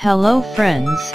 Hello friends,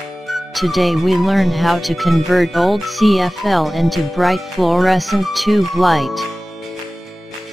today we learn how to convert old CFL into bright fluorescent tube light.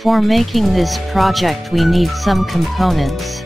For making this project we need some components.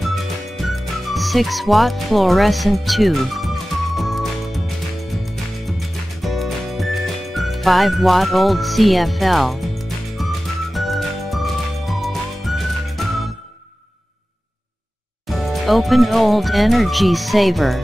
6 watt fluorescent tube 5 watt old CFL Open old energy saver.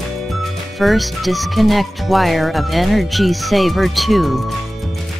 First disconnect wire of energy saver tube.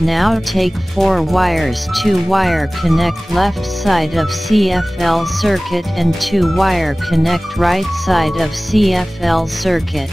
Now take 4 wires 2 wire connect left side of CFL circuit and 2 wire connect right side of CFL circuit.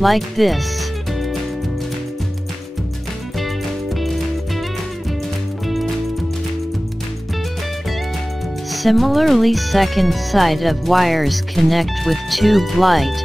Like this. Similarly second side of wires connect with tube light,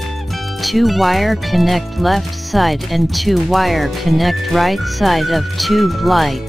2 wire connect left side and 2 wire connect right side of tube light.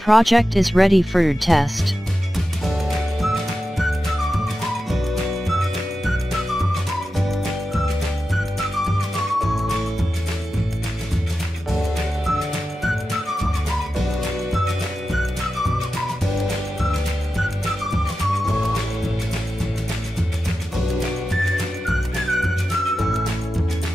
Project is ready for your test.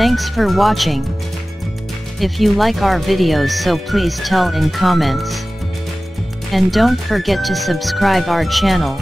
Thanks for watching. If you like our videos so please tell in comments. And don't forget to subscribe our channel.